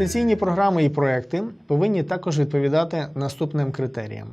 Інвестиційні програми і проекти повинні також відповідати наступним критеріям.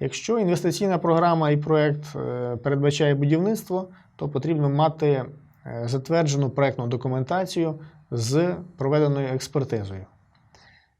Якщо інвестиційна програма і проект е, передбачає будівництво, то потрібно мати е, затверджену проектну документацію з проведеною експертизою.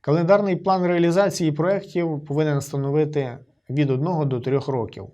Календарний план реалізації проєктів повинен становити від 1 до 3 років.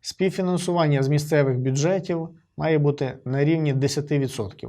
Співфінансування з місцевих бюджетів має бути на рівні 10%.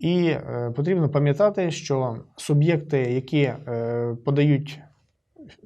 І е, потрібно пам'ятати, що суб'єкти, які е, подають е,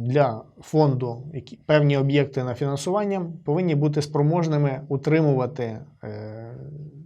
для фонду певні об'єкти на фінансування, повинні бути спроможними утримувати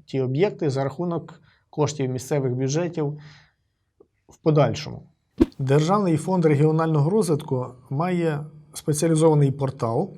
ті об'єкти за рахунок коштів місцевих бюджетів в подальшому. Державний фонд регіонального розвитку має спеціалізований портал,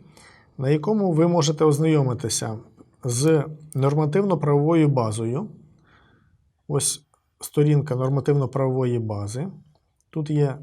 на якому ви можете ознайомитися з нормативно-правовою базою. Ось сторінка нормативно-правової бази. Тут є,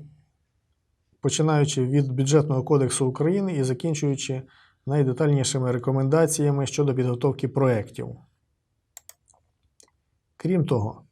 починаючи від бюджетного кодексу України і закінчуючи найдетальнішими рекомендаціями щодо підготовки проєктів. Крім того,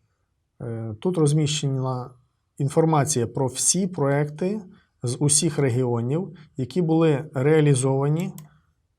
е, тут розміщена інформація про всі проекти з усіх регіонів, які були реалізовані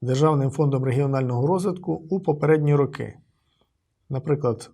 Державним фондом регіонального розвитку у попередні роки. Наприклад,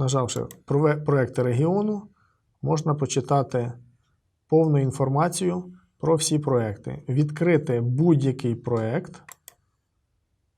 нажавши «Прове- проекти регіону, можна почитати повну інформацію про всі проекти, відкрити будь-який проект,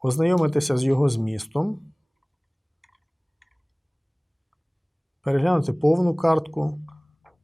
ознайомитися з його змістом, переглянути повну картку,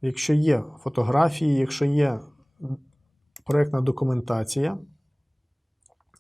якщо є фотографії, якщо є проектна документація,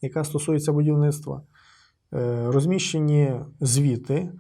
яка стосується будівництва, е, розміщені звіти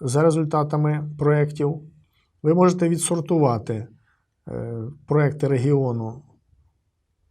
за результатами проєктів. Ви можете відсортувати е, проекти регіону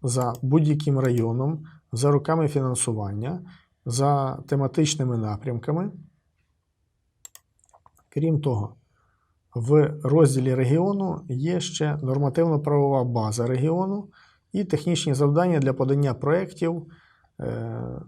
за будь-яким районом, за роками фінансування, за тематичними напрямками. Крім того, в розділі регіону є ще нормативно-правова база регіону і технічні завдання для подання проєктів е,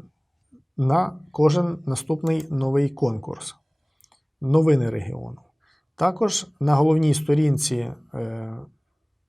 на кожен наступний новий конкурс. Новини регіону. Також на головній сторінці е,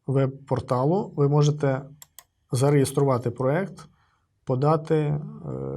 веб-порталу ви можете зареєструвати проєкт, подати е,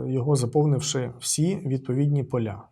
його, заповнивши всі відповідні поля.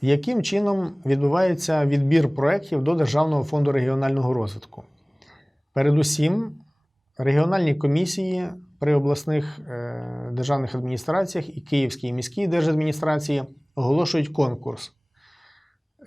Яким чином відбувається відбір проєктів до Державного фонду регіонального розвитку? Передусім, регіональні комісії при обласних е, державних адміністраціях і Київській міській держадміністрації оголошують конкурс.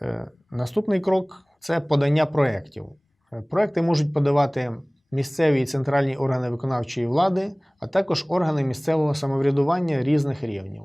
Е, Наступний крок це подання проєктів. Е, Проекти можуть подавати місцеві і центральні органи виконавчої влади, а також органи місцевого самоврядування різних рівнів.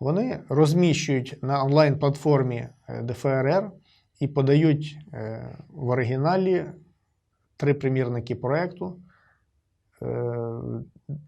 Вони розміщують на онлайн-платформі е, ДФРР і подають в оригіналі три примірники проєкту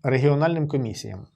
регіональним комісіям.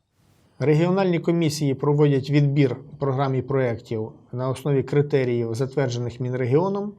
Регіональні комісії проводять відбір програм і проєктів на основі критеріїв, затверджених Мінрегіоном,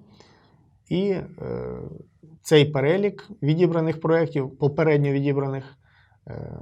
і е, цей перелік відібраних проєктів, попередньо відібраних е,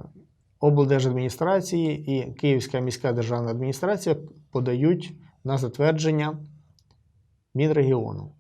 облдержадміністрації і Київська міська державна адміністрація подають на затвердження Мінрегіону.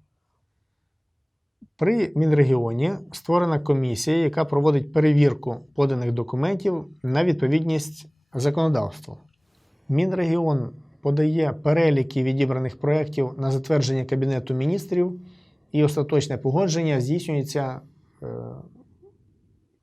При Мінрегіоні створена комісія, яка проводить перевірку поданих документів на відповідність законодавству. Мінрегіон подає переліки відібраних проєктів на затвердження Кабінету міністрів, і остаточне погодження здійснюється е,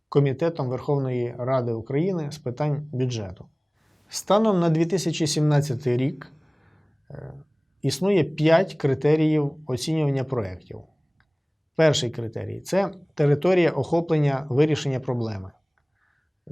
Комітетом Верховної Ради України з питань бюджету. Станом на 2017 рік е, існує 5 критеріїв оцінювання проєктів. Перший критерій це територія охоплення вирішення проблеми.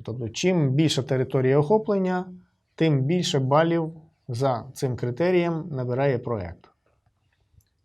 Тобто, чим більша територія охоплення, тим більше балів за цим критерієм набирає проєкт.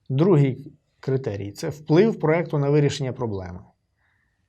Другий критерій це вплив проєкту на вирішення проблеми.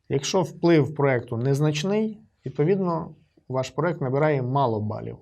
Якщо вплив проєкту незначний, відповідно, ваш проєкт набирає мало балів.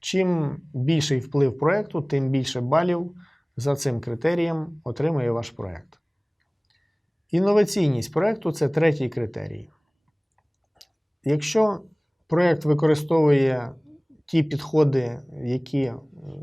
Чим більший вплив проєкту, тим більше балів за цим критерієм отримує ваш проєкт. Інноваційність проєкту це третій критерій. Якщо проєкт використовує ті підходи, які е,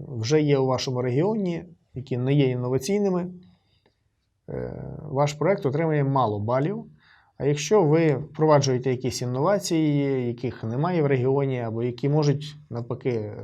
вже є у вашому регіоні, які не є інноваційними, е, ваш проект отримає мало балів. А якщо ви впроваджуєте якісь інновації, яких немає в регіоні, або які можуть навпаки е,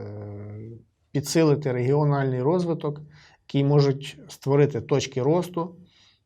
підсилити регіональний розвиток, які можуть створити точки росту,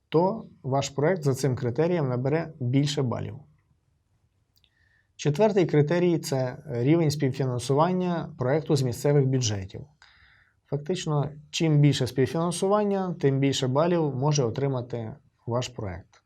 то ваш проект за цим критерієм набере більше балів. Четвертий критерій це рівень співфінансування проекту з місцевих бюджетів. Фактично, чим більше співфінансування, тим більше балів може отримати ваш проект.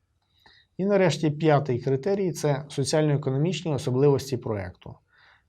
І нарешті п'ятий критерій це соціально-економічні особливості проекту.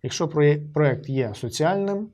Якщо проє- проект є соціальним,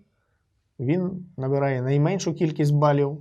він набирає найменшу кількість балів.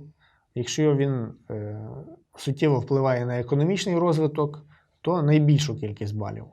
Якщо він е, суттєво впливає на економічний розвиток, то найбільшу кількість балів.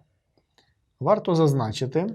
Варто зазначити,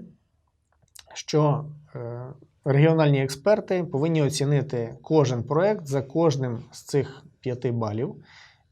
що е, регіональні експерти повинні оцінити кожен проект за кожним з цих п'яти балів.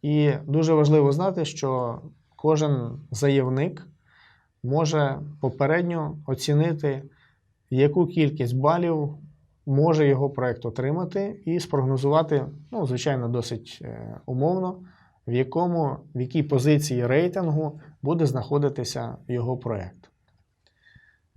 І дуже важливо знати, що кожен заявник може попередньо оцінити, яку кількість балів може його проект отримати, і спрогнозувати, ну, звичайно, досить е, умовно, в якому, в якій позиції рейтингу буде знаходитися його проект.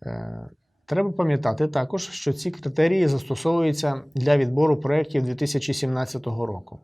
Е, Треба пам'ятати також, що ці критерії застосовуються для відбору проєктів 2017 року.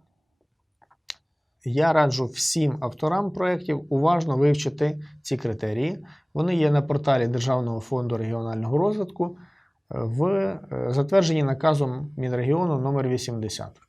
Я раджу всім авторам проєктів уважно вивчити ці критерії. Вони є на порталі Державного фонду регіонального розвитку е, в е, затвердженні наказом Мінрегіону номер 80.